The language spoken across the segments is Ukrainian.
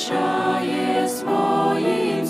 Тішає своїм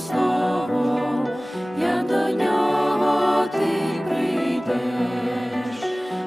як до нього ти прийдеш,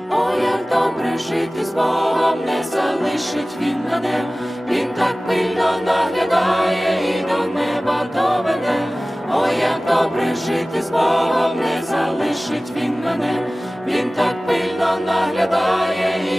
о, як добре жити з Богом не залишить він мене, він так пильно наглядає і до неба доведе, о, як добре жити з Богом не залишить він мене, він так пильно наглядає.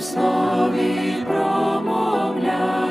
Слові промовляє,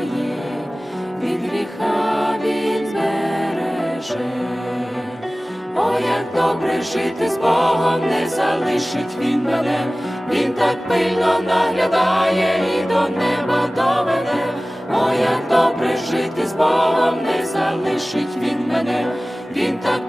від гріха він береже. Ой, як добре жити з Богом, не залишить він мене, він так пильно наглядає і до неба доведе. Ой, як добре жити з Богом, не залишить він мене, він так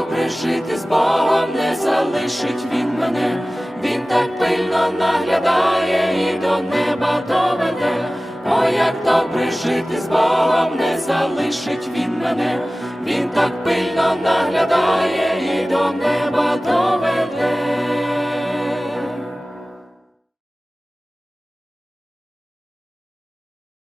добре жити з Богом, не залишить він мене, він так пильно наглядає і до неба доведе. О, як добре жити з Богом, не залишить він мене, він так